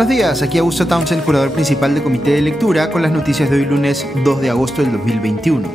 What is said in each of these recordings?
Buenos días, aquí Augusto Townsend, curador principal del Comité de Lectura, con las noticias de hoy lunes 2 de agosto del 2021.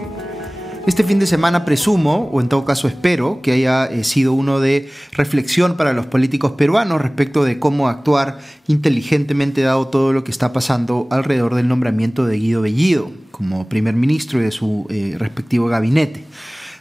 Este fin de semana presumo, o en todo caso espero, que haya eh, sido uno de reflexión para los políticos peruanos respecto de cómo actuar inteligentemente dado todo lo que está pasando alrededor del nombramiento de Guido Bellido como primer ministro y de su eh, respectivo gabinete.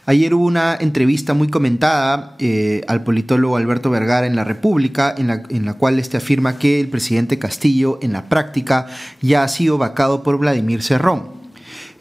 Ayer hubo una entrevista muy comentada eh, al politólogo Alberto Vergara en La República, en la, en la cual este afirma que el presidente Castillo en la práctica ya ha sido vacado por Vladimir Cerrón.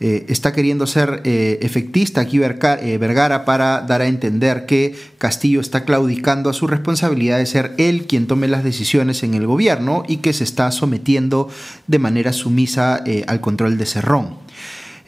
Eh, está queriendo ser eh, efectista aquí Vergara para dar a entender que Castillo está claudicando a su responsabilidad de ser él quien tome las decisiones en el gobierno y que se está sometiendo de manera sumisa al control de Cerrón.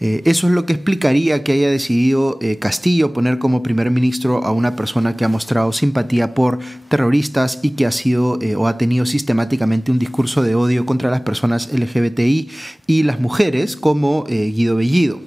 Eh, eso es lo que explicaría que haya decidido eh, Castillo poner como primer ministro a una persona que ha mostrado simpatía por terroristas y que ha sido eh, o ha tenido sistemáticamente un discurso de odio contra las personas LGBTI y las mujeres como Guido Bellido.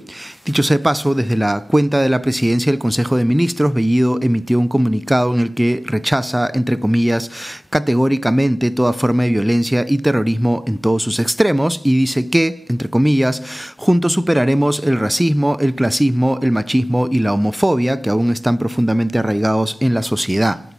Dicho sea de paso, desde la cuenta de la presidencia del Consejo de Ministros, Bellido emitió un comunicado en el que rechaza, entre comillas, categóricamente toda forma de violencia y terrorismo en todos sus extremos y dice que, entre comillas, juntos superaremos el racismo, el clasismo, el machismo y la homofobia que aún están profundamente arraigados en la sociedad.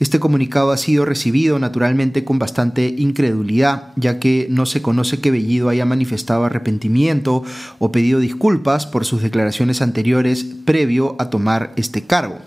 Este comunicado ha sido recibido naturalmente con bastante incredulidad, ya que no se conoce que Bellido haya manifestado arrepentimiento o pedido disculpas por sus declaraciones anteriores previo a tomar este cargo.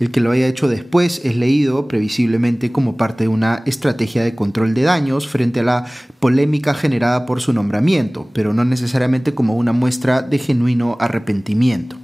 El que lo haya hecho después es leído previsiblemente como parte de una estrategia de control de daños frente a la polémica generada por su nombramiento, pero no necesariamente como una muestra de genuino arrepentimiento.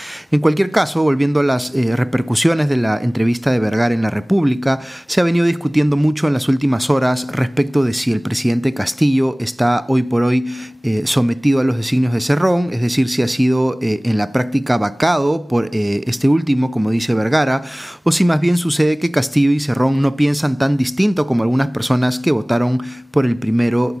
En cualquier caso, volviendo a las eh, repercusiones de la entrevista de Vergara en la República, se ha venido discutiendo mucho en las últimas horas respecto de si el presidente Castillo está hoy por hoy eh, sometido a los designios de Cerrón, es decir, si ha sido eh, en la práctica vacado por este último, como dice Vergara, o si más bien sucede que Castillo y Cerrón no piensan tan distinto como algunas personas que votaron por el primero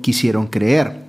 quisieron creer.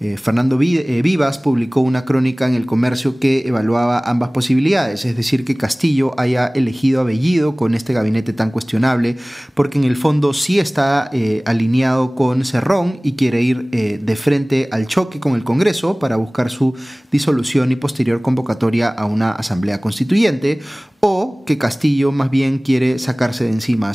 Eh, Fernando eh, Vivas publicó una crónica en el comercio que evaluaba ambas posibilidades, es decir, que Castillo haya elegido a Bellido con este gabinete tan cuestionable, porque en el fondo sí está eh, alineado con Cerrón y quiere ir de frente al choque con el Congreso para buscar su disolución y posterior convocatoria a una asamblea constituyente, o que Castillo más bien quiere sacarse de encima a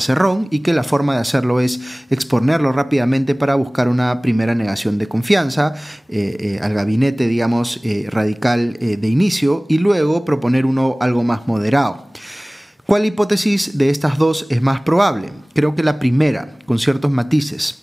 Cerrón y que la forma de hacerlo es exponerlo rápidamente para buscar una primera negación de confianza eh, eh, al gabinete, digamos, eh, radical de inicio y luego proponer uno algo más moderado. ¿Cuál hipótesis de estas dos es más probable? Creo que la primera, con ciertos matices.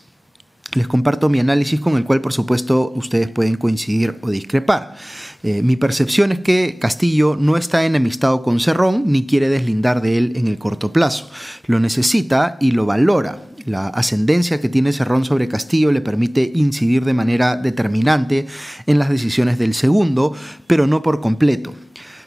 Les comparto mi análisis con el cual por supuesto ustedes pueden coincidir o discrepar. Eh, mi percepción es que Castillo no está enemistado con Cerrón ni quiere deslindar de él en el corto plazo. Lo necesita y lo valora. La ascendencia que tiene Cerrón sobre Castillo le permite incidir de manera determinante en las decisiones del segundo, pero no por completo.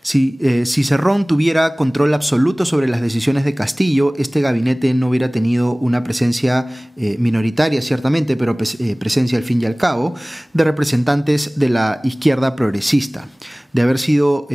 Si, eh, si, Cerrón tuviera control absoluto sobre las decisiones de Castillo, este gabinete no hubiera tenido una presencia eh, minoritaria, ciertamente, pero eh, presencia al fin y al cabo, de representantes de la izquierda progresista. De haber sido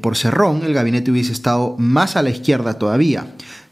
por Cerrón, el gabinete hubiese estado más a la izquierda todavía.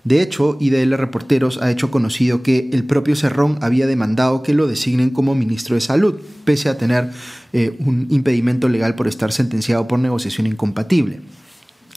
De hecho, IDL Reporteros ha hecho conocido que el propio Cerrón había demandado que lo designen como ministro de Salud, pese a tener eh, un impedimento legal por estar sentenciado por negociación incompatible.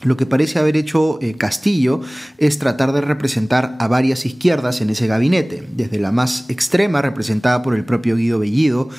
Lo que parece haber hecho eh, Castillo es tratar de representar a varias izquierdas en ese gabinete, desde la más extrema representada por el propio Guido Bellido,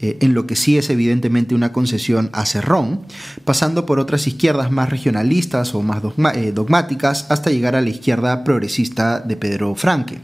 eh, en lo que sí es evidentemente una concesión a Cerrón, pasando por otras izquierdas más regionalistas o más eh, dogmáticas hasta llegar a la izquierda progresista de Pedro Franque.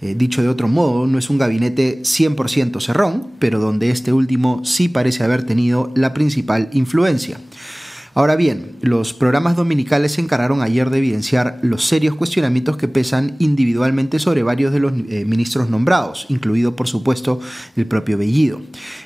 dicho de otro modo, no es un gabinete 100% Cerrón, pero donde este último sí parece haber tenido la principal influencia. Ahora bien, los programas dominicales se encargaron ayer de evidenciar los serios cuestionamientos que pesan individualmente sobre varios de los eh, ministros nombrados, incluido por supuesto el propio Bellido.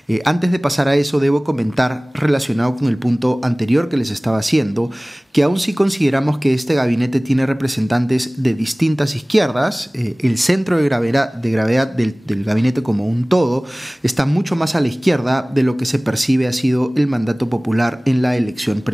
Eh, antes de pasar a eso, debo comentar, relacionado con el punto anterior que les estaba haciendo, que aun si consideramos que este gabinete tiene representantes de distintas izquierdas, eh, el centro de gravedad, de gravedad del, del, gabinete como un todo está mucho más a la izquierda de lo que se percibe ha sido el mandato popular en la elección presidencial.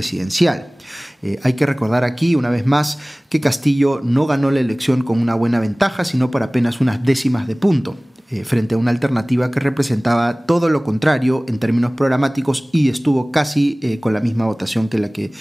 Eh, hay que recordar aquí, una vez más, que Castillo no ganó la elección con una buena ventaja, sino por apenas unas décimas de punto. eh, frente a una alternativa que representaba todo lo contrario en términos programáticos y estuvo casi eh, con la misma votación que la que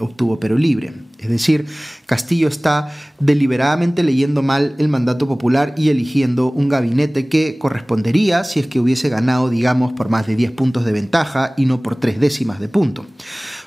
obtuvo Perú Libre. Es decir, Castillo está deliberadamente leyendo mal el mandato popular y eligiendo un gabinete que correspondería si es que hubiese ganado, digamos, por más de 10 puntos de ventaja y no por tres décimas de punto.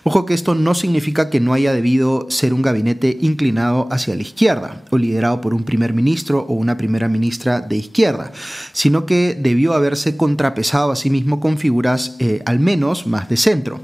Ojo que esto no significa que no haya debido ser un gabinete inclinado hacia la izquierda o liderado por un primer ministro o una primera ministra de izquierda, sino que debió haberse contrapesado a sí mismo con figuras eh, al menos más de centro.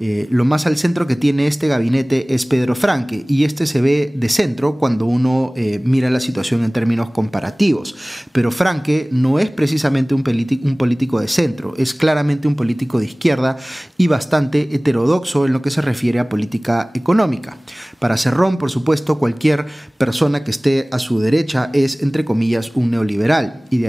Eh, lo más al centro que tiene este gabinete es Pedro Franque y este se ve de centro cuando uno eh, mira la situación en términos comparativos. Pero Franque no es precisamente un, un político de centro, es claramente un político de izquierda y bastante heterodoxo en lo que se refiere a política económica. Para Cerrón, por supuesto, cualquier persona que esté a su derecha es, entre comillas, un neoliberal y de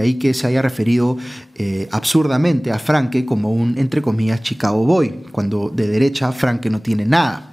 ahí que se haya referido eh, absurdamente a Franke como un, entre comillas, Chicago Boy, cuando de derecha Franke no tiene nada.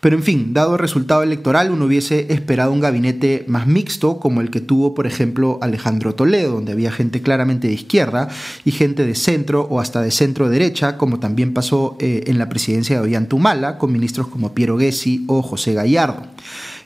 Pero en fin, dado el resultado electoral, uno hubiese esperado un gabinete más mixto, como el que tuvo, por ejemplo, Alejandro Toledo, donde había gente claramente de izquierda y gente de centro o hasta de centro derecha, como también pasó eh, en la presidencia de Ollantumala, con ministros como Piero Gessi o José Gallardo.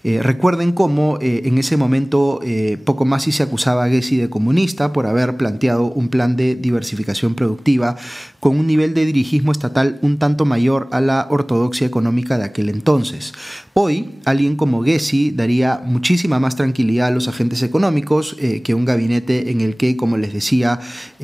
Eh, recuerden cómo eh, en ese momento eh, poco más si se acusaba a Gessi de comunista por haber planteado un plan de diversificación productiva con un nivel de dirigismo estatal un tanto mayor a la ortodoxia económica de aquel entonces. Hoy, alguien como Gessi daría muchísima más tranquilidad a los agentes económicos que un gabinete en el que, como les decía,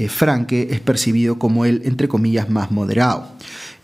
Franke es percibido como el, entre comillas, más moderado.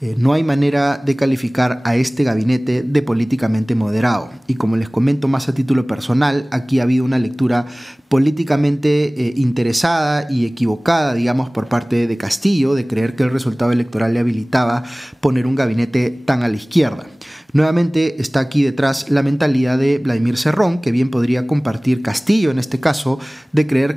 Eh, no hay manera de calificar a este gabinete de políticamente moderado. Y como les comento más a título personal, aquí ha habido una lectura políticamente eh, interesada y equivocada, digamos, por parte de Castillo, de creer que el resultado electoral le habilitaba poner un gabinete tan a la izquierda. Nuevamente está aquí detrás la mentalidad de Vladimir Serrón, que bien podría compartir Castillo en este caso, de creer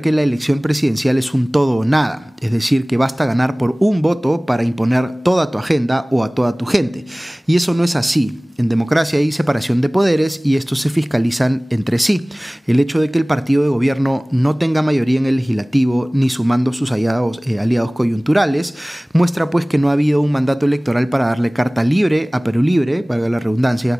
que la elección presidencial es un todo o nada, es decir, que basta ganar por un voto para imponer toda tu agenda o a toda tu gente. Y eso no es así. En democracia hay separación de poderes y estos se fiscalizan entre sí. El hecho de que el partido de gobierno no tenga mayoría en el legislativo ni sumando sus aliados, eh, aliados coyunturales muestra pues que no ha habido un mandato electoral para darle carta libre a Perú Libre, valga la redundancia,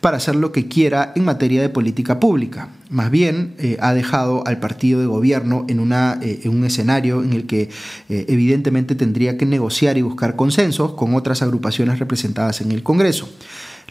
para hacer lo que quiera en materia de política pública. Más bien eh, ha dejado al partido de gobierno en, una, eh, en un escenario en el que evidentemente tendría que negociar y buscar consensos con otras agrupaciones representadas en el Congreso.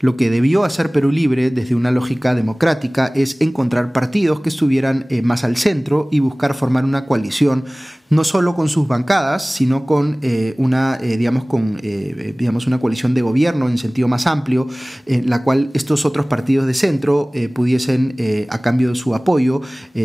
Lo que debió hacer Perú Libre desde una lógica democrática es encontrar partidos que estuvieran eh, más al centro y buscar formar una coalición no solo con sus bancadas, sino con eh, una, eh, digamos, con, digamos, una coalición de gobierno en sentido más amplio, en la cual estos otros partidos de centro pudiesen, a cambio de su apoyo,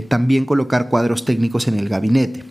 también colocar cuadros técnicos en el gabinete.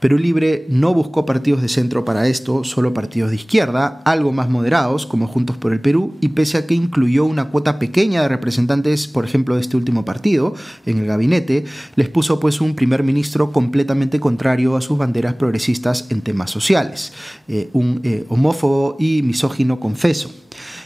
Perú Libre no buscó partidos de centro para esto, solo partidos de izquierda, algo más moderados como Juntos por el Perú, y pese a que incluyó una cuota pequeña de representantes, por ejemplo, de este último partido, en el gabinete, les puso pues un primer ministro completamente contrario a sus banderas progresistas en temas sociales, eh, un eh, homófobo y misógino confeso.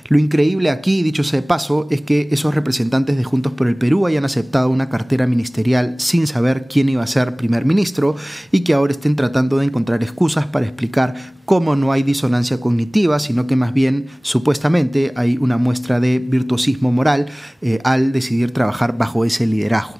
Lo increíble aquí, dicho sea de paso, es que esos representantes de Juntos por el Perú hayan aceptado una cartera ministerial sin saber quién iba a ser primer ministro y que ahora estén tratando de encontrar excusas para explicar cómo no hay disonancia cognitiva, sino que más bien supuestamente hay una muestra de virtuosismo moral eh, al decidir trabajar bajo ese liderazgo.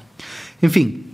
En fin,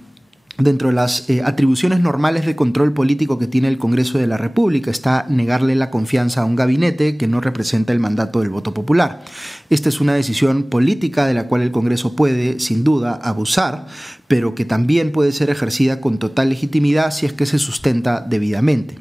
Dentro de las eh, atribuciones normales de control político que tiene el Congreso de la República está negarle la confianza a un gabinete que no representa el mandato del voto popular. Esta es una decisión política de la cual el Congreso puede, sin duda, abusar, pero que también puede ser ejercida con total legitimidad si es que se sustenta debidamente.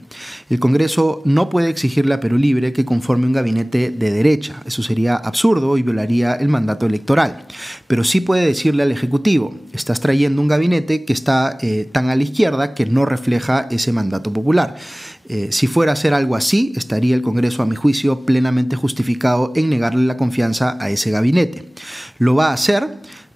El Congreso no puede exigirle a Perú Libre que conforme un gabinete de derecha, eso sería absurdo y violaría el mandato electoral, pero sí puede decirle al Ejecutivo, estás trayendo un gabinete que está eh, tan a la izquierda que no refleja ese mandato popular. Eh, si fuera a hacer algo así, estaría el Congreso, a mi juicio, plenamente justificado en negarle la confianza a ese gabinete. Lo va a hacer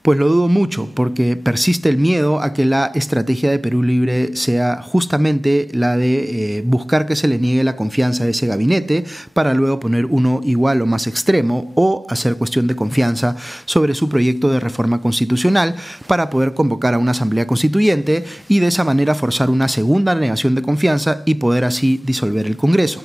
Pues lo dudo mucho, porque persiste el miedo a que la estrategia de Perú Libre sea justamente la de eh, buscar que se le niegue la confianza a ese gabinete para luego poner uno igual o más extremo o hacer cuestión de confianza sobre su proyecto de reforma constitucional para poder convocar a una asamblea constituyente y de esa manera forzar una segunda negación de confianza y poder así disolver el Congreso.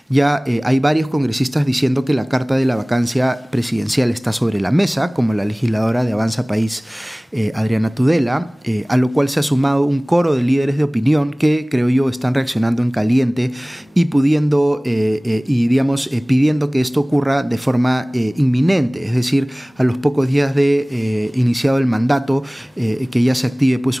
Ya eh, hay varios congresistas diciendo que la carta de la vacancia presidencial está sobre la mesa, como la legisladora de Avanza País eh, Adriana Tudela, eh, a lo cual se ha sumado un coro de líderes de opinión que creo yo están reaccionando en caliente y pudiendo eh, y digamos pidiendo que esto ocurra de forma inminente, es decir, a los pocos días de iniciado el mandato que ya se active pues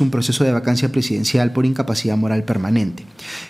un proceso de vacancia presidencial por incapacidad moral permanente.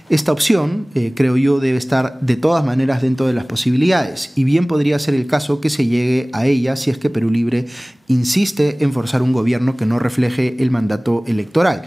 Esta opción creo yo debe estar de todas maneras dentro de las posibilidades y bien podría ser el caso que se llegue a ella si es que Perú Libre insiste en forzar un gobierno que no refleje el mandato electoral.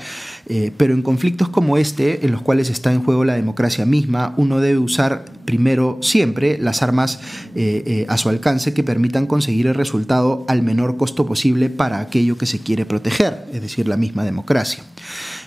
Eh, pero en conflictos como este, en los cuales está en juego la democracia misma, uno debe usar primero siempre las armas eh, eh, a su alcance que permitan conseguir el resultado al menor costo posible para aquello que se quiere proteger, es decir, la misma democracia.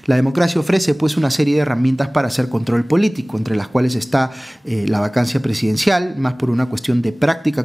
La democracia ofrece pues una serie de herramientas para hacer control político, entre las cuales está eh, la vacancia presidencial, más por una cuestión de práctica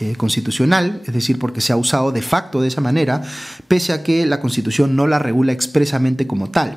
eh, constitucional, es decir, porque se ha usado de facto de esa manera, pese a que la constitución no la regula expresamente como tal.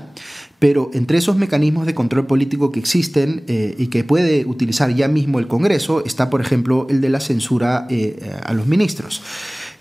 Pero entre esos mecanismos de control político que existen eh, y que puede utilizar ya mismo el Congreso está, por ejemplo, el de la censura a los ministros.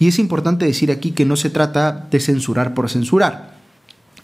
Y es importante decir aquí que no se trata de censurar por censurar.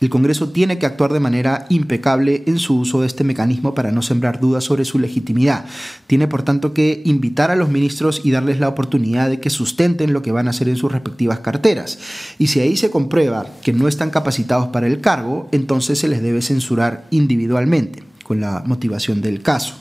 El Congreso tiene que actuar de manera impecable en su uso de este mecanismo para no sembrar dudas sobre su legitimidad. Tiene, por tanto, que invitar a los ministros y darles la oportunidad de que sustenten lo que van a hacer en sus respectivas carteras. Y si ahí se comprueba que no están capacitados para el cargo, entonces se les debe censurar individualmente, con la motivación del caso.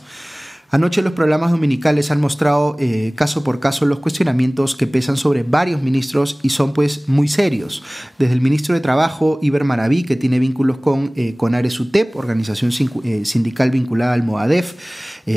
Anoche los programas dominicales han mostrado eh, caso por caso los cuestionamientos que pesan sobre varios ministros y son pues muy serios. Desde el ministro de Trabajo, Iber Maraví, que tiene vínculos con, eh, con Ares UTEP, organización eh, sindical vinculada al MOADEF,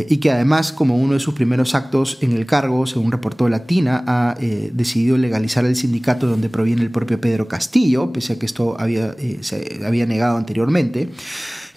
y que además como uno de sus primeros actos en el cargo, según reportó Latina, ha decidido legalizar el sindicato donde proviene el propio Pedro Castillo, pese a que esto había, se había negado anteriormente.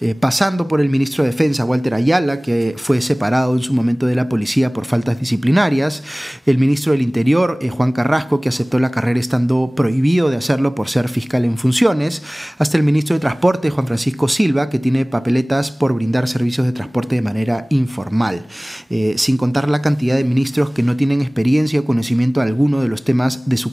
Eh, pasando por el ministro de Defensa, Walter Ayala, que fue separado en su momento de la policía por faltas disciplinarias, el ministro del Interior, eh, Juan Carrasco, que aceptó la carrera estando prohibido de hacerlo por ser fiscal en funciones, hasta el ministro de Transporte, Juan Francisco Silva, que tiene papeletas por brindar servicios de transporte de manera informal, eh, sin contar la cantidad de ministros que no tienen experiencia o conocimiento alguno de los temas de su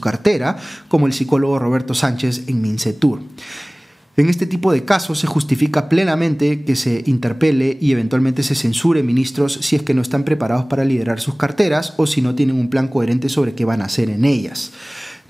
cartera, como el psicólogo Roberto Sánchez en Mincetur. En este tipo de casos se justifica plenamente que se interpele y eventualmente se censure ministros si es que no están preparados para liderar sus carteras o si no tienen un plan coherente sobre qué van a hacer en ellas.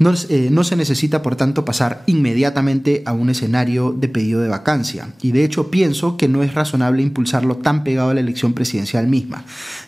No, eh, no, se necesita, por tanto, pasar inmediatamente a un escenario de pedido de vacancia. Y de hecho pienso que no es razonable impulsarlo tan pegado a la elección presidencial misma.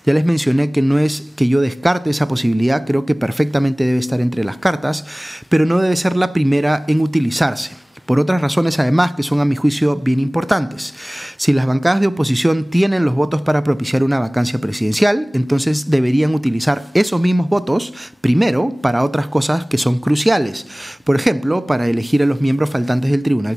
Ya les mencioné que no es que yo descarte esa posibilidad, creo que perfectamente debe estar entre las cartas, pero no debe ser la primera en utilizarse por otras razones además que son a mi juicio bien importantes. Si las bancadas de oposición tienen los votos para propiciar una vacancia presidencial, entonces deberían utilizar esos mismos votos primero para otras cosas que son cruciales. Por ejemplo, para elegir a los miembros faltantes del Tribunal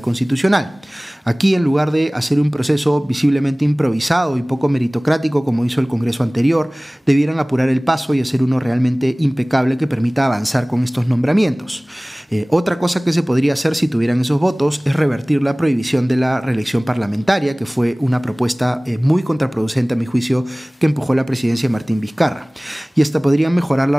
Constitucional. Aquí, en lugar de hacer un proceso visiblemente improvisado y poco meritocrático como hizo el Congreso anterior, debieran apurar el paso y hacer uno realmente impecable que permita avanzar con estos nombramientos. Eh, otra cosa que se podría hacer si tuvieran esos votos es revertir la prohibición de la reelección parlamentaria, que fue una propuesta eh, muy contraproducente a mi juicio que empujó la presidencia de Martín Vizcarra. Y esta podría mejorar la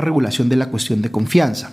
regulación de la cuestión de confianza.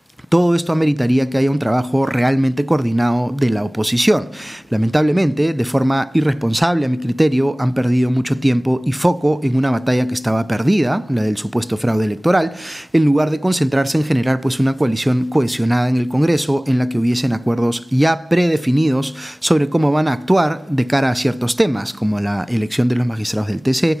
Todo esto ameritaría que haya un trabajo realmente coordinado de la oposición. Lamentablemente, de forma irresponsable a mi criterio, han perdido mucho tiempo y foco en una batalla que estaba perdida, la del supuesto fraude electoral, en lugar de concentrarse en generar pues una coalición cohesionada en el Congreso en la que hubiesen acuerdos ya predefinidos sobre cómo van a actuar de cara a ciertos temas, como la elección de los magistrados del TC,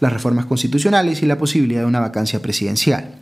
las reformas constitucionales y la posibilidad de una vacancia presidencial.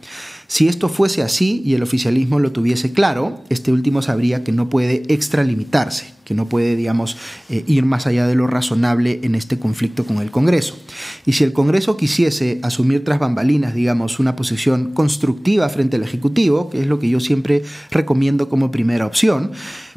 Si esto fuese así y el oficialismo lo tuviese claro, este último sabría que no puede extralimitarse, que no puede, digamos, eh, ir más allá de lo razonable en este conflicto con el Congreso. Y si el Congreso quisiese asumir tras bambalinas, digamos, una posición constructiva frente al Ejecutivo, que es lo que yo siempre recomiendo como primera opción,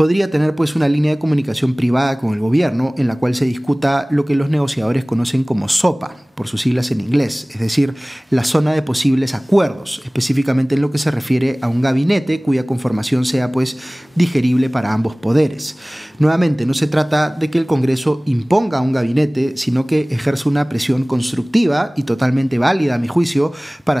podría tener pues una línea de comunicación privada con el gobierno en la cual se discuta lo que los negociadores conocen como SOPA, por sus siglas en inglés, es decir, la zona de posibles acuerdos, específicamente en lo que se refiere a un gabinete cuya conformación sea pues digerible para ambos poderes. Nuevamente, no se trata de que el Congreso imponga un gabinete, sino que ejerce una presión constructiva y totalmente válida, a mi juicio, para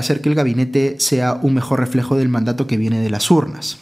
hacer que el gabinete sea un mejor reflejo del mandato que viene de las urnas.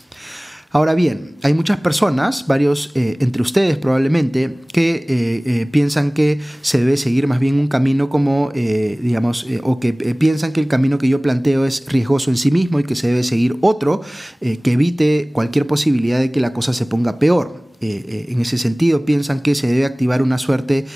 Ahora bien, hay muchas personas, varios eh, entre ustedes probablemente, que eh, eh, piensan que se debe seguir más bien un camino como, digamos, o que piensan que el camino que yo planteo es riesgoso en sí mismo y que se debe seguir otro que evite cualquier posibilidad de que la cosa se ponga peor. En ese sentido, piensan que se debe activar una suerte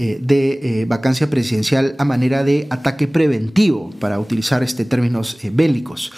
eh, de eh, vacancia presidencial a manera de ataque preventivo, para utilizar este términos eh, bélicos.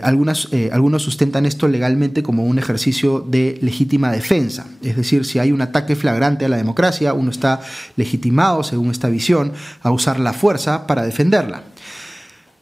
algunos sustentan esto legalmente como un ejercicio de legítima defensa, es decir, si hay un ataque flagrante a la democracia, uno está legitimado, según esta visión, a usar la fuerza para defenderla.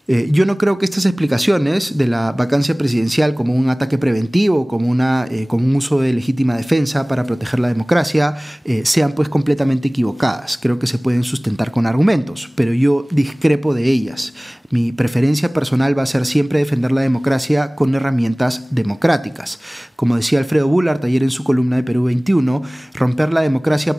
Eh, yo no creo que estas explicaciones de la vacancia presidencial como un ataque preventivo, como, una, eh, como un uso de legítima defensa para proteger la democracia, eh, sean pues completamente equivocadas. Creo que se pueden sustentar con argumentos, pero yo discrepo de ellas. Mi preferencia personal va a ser siempre defender la democracia con herramientas democráticas. Como decía Alfredo Bullard ayer en su columna de Perú 21, romper la democracia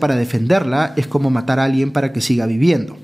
para defenderla es como matar a alguien para que siga viviendo.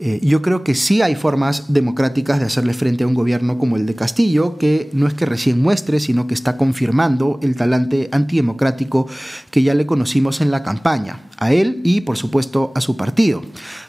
Eh, yo creo que sí hay formas democráticas de hacerle frente a un gobierno como el de Castillo, que no es que recién muestre, sino que está confirmando el talante antidemocrático que ya le conocimos en la campaña, a él y por supuesto a su partido.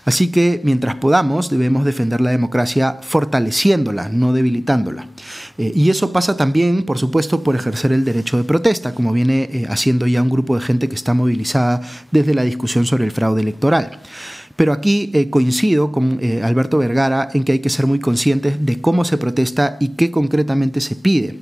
Así que mientras podamos debemos defender la democracia fortaleciéndola, no debilitándola. Eh, y eso pasa también, por supuesto, por ejercer el derecho de protesta, como viene eh, haciendo ya un grupo de gente que está movilizada desde la discusión sobre el fraude electoral. Pero aquí eh, coincido con eh, Alberto Vergara en que hay que ser muy conscientes de cómo se protesta y qué concretamente se pide.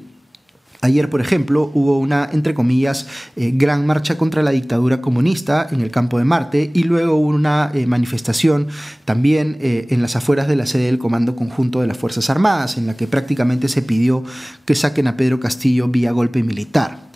Ayer, por ejemplo, hubo una, entre comillas, eh, gran marcha contra la dictadura comunista en el campo de Marte y luego hubo una manifestación también en las afueras de la sede del Comando Conjunto de las Fuerzas Armadas, en la que prácticamente se pidió que saquen a Pedro Castillo vía golpe militar.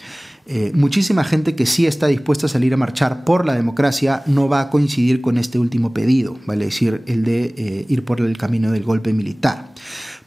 Eh, muchísima gente que sí está dispuesta a salir a marchar por la democracia no va a coincidir con este último pedido, vale decir, el de eh, ir por el camino del golpe militar.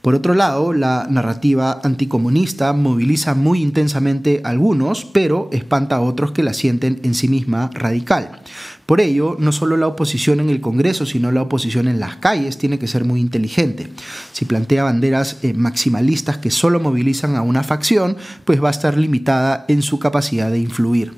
Por otro lado, la narrativa anticomunista moviliza muy intensamente a algunos, pero espanta a otros que la sienten en sí misma radical. Por ello, no solo la oposición en el Congreso, sino la oposición en las calles tiene que ser muy inteligente. Si plantea banderas eh, maximalistas que solo movilizan a una facción, pues va a estar limitada en su capacidad de influir.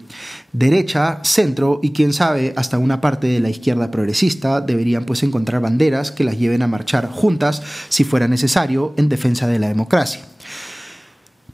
Derecha, centro y quién sabe hasta una parte de la izquierda progresista deberían pues encontrar banderas que las lleven a marchar juntas si fuera necesario en defensa de la democracia.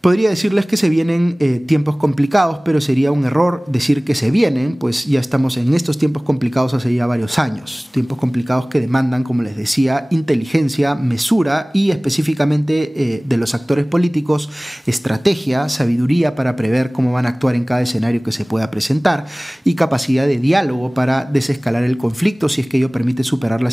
Podría decirles que se vienen eh, tiempos complicados, pero sería un error decir que se vienen, pues ya estamos en estos tiempos complicados hace ya varios años. Tiempos complicados que demandan, como les decía, inteligencia, mesura y específicamente eh, de los actores políticos, estrategia, sabiduría para prever cómo van a actuar en cada escenario que se pueda presentar y capacidad de diálogo para desescalar el conflicto si es que ello permite superar la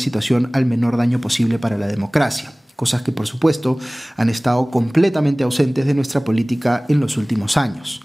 situación al menor daño posible para la democracia cosas que por supuesto han estado completamente ausentes de nuestra política en los últimos años.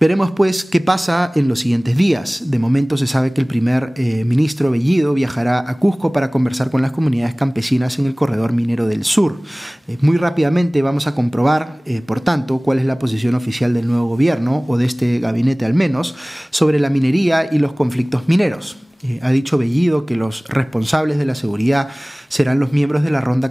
Veremos pues qué pasa en los siguientes días. De momento se sabe que el primer eh, ministro Bellido viajará a Cusco para conversar con las comunidades campesinas en el corredor minero del sur. Eh, muy rápidamente vamos a comprobar, eh, por tanto, cuál es la posición oficial del nuevo gobierno, o de este gabinete al menos, sobre la minería y los conflictos mineros. Ha dicho Bellido que los responsables de la seguridad serán los miembros de la ronda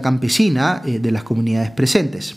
campesina de las comunidades presentes.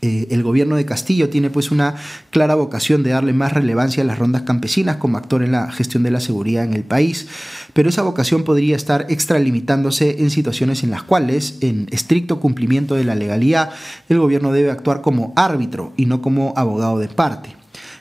Eh, el gobierno de Castillo tiene pues una clara vocación de darle más relevancia a las rondas campesinas como actor en la gestión de la seguridad en el país, pero esa vocación podría estar extralimitándose en situaciones en las cuales, en estricto cumplimiento de la legalidad, el gobierno debe actuar como árbitro y no como abogado de parte.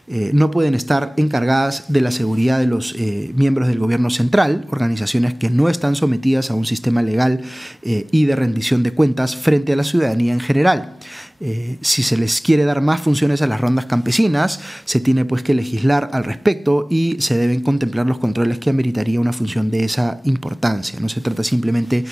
Eh, no pueden estar encargadas de la seguridad de los eh, miembros del gobierno central, organizaciones que no están sometidas a un sistema legal y de rendición de cuentas frente a la ciudadanía en general. Eh, si se les quiere dar más funciones a las rondas campesinas, se tiene pues que legislar al respecto y se deben contemplar los controles que ameritaría una función de esa importancia. No se trata simplemente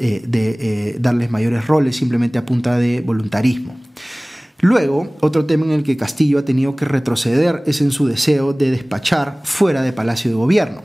eh, de eh, darles mayores roles, simplemente a punta de voluntarismo. Luego, otro tema en el que Castillo ha tenido que retroceder es en su deseo de despachar fuera de Palacio de Gobierno.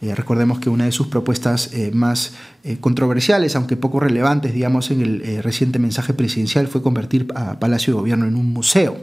Eh, recordemos que una de sus propuestas eh, más eh, controversiales, aunque poco relevantes, digamos, en el reciente mensaje presidencial fue convertir a Palacio de Gobierno en un museo.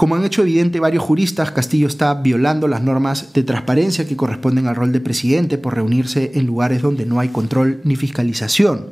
Como han hecho evidente varios juristas, Castillo está violando las normas de transparencia que corresponden al rol de presidente por reunirse en lugares donde no hay control ni fiscalización.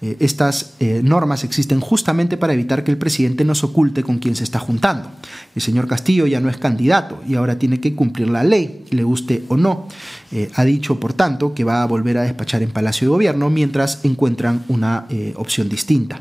Eh, estas eh, normas existen justamente para evitar que el presidente nos oculte con quien se está juntando. El señor Castillo ya no es candidato y ahora tiene que cumplir la ley, le guste o no. Eh, ha dicho, por tanto, que va a volver a despachar en Palacio de Gobierno mientras encuentran una opción distinta.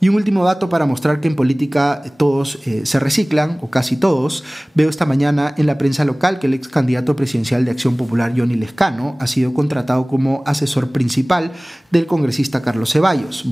Y un último dato para mostrar que en política todos eh, se reciclan, o casi todos. Veo esta mañana en la prensa local que el ex candidato presidencial de Acción Popular, Johnny Lescano, ha sido contratado como asesor principal del congresista Carlos Ceballos,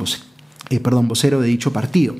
eh, perdón, vocero de dicho partido.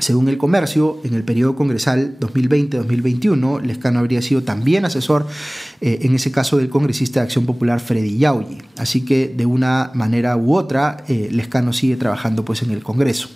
Según el comercio, en el periodo congresal 2020-2021, Lescano habría sido también asesor, eh, en ese caso, del congresista de Acción Popular Freddy Yauli. Así que, de una manera u otra, eh, Lescano sigue trabajando pues, en el Congreso.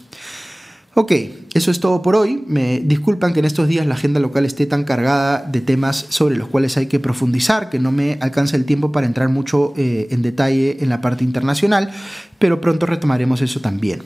Ok, eso es todo por hoy. Me disculpan que en estos días la agenda local esté tan cargada de temas sobre los cuales hay que profundizar, que no me alcanza el tiempo para entrar mucho eh, en detalle en la parte internacional, pero pronto retomaremos eso también.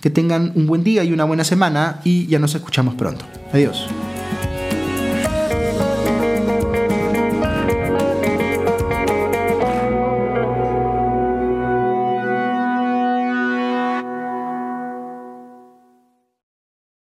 Que tengan un buen día y una buena semana y ya nos escuchamos pronto. Adiós.